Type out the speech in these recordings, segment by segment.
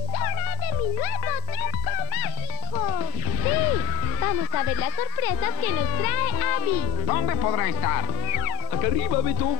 hora de mi nuevo truco mágico! ¡Sí! Vamos a ver las sorpresas que nos trae Abby. ¿Dónde podrá estar? Acá arriba, Beto.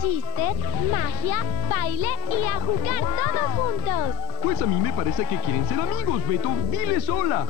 Chistes, magia, baile y a jugar todos juntos. Pues a mí me parece que quieren ser amigos, Beto. Dile sola.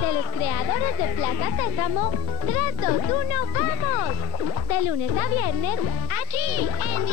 De los creadores de Plaza Sésamo, 3, 2, 1, ¡vamos! De lunes a viernes, Aquí, en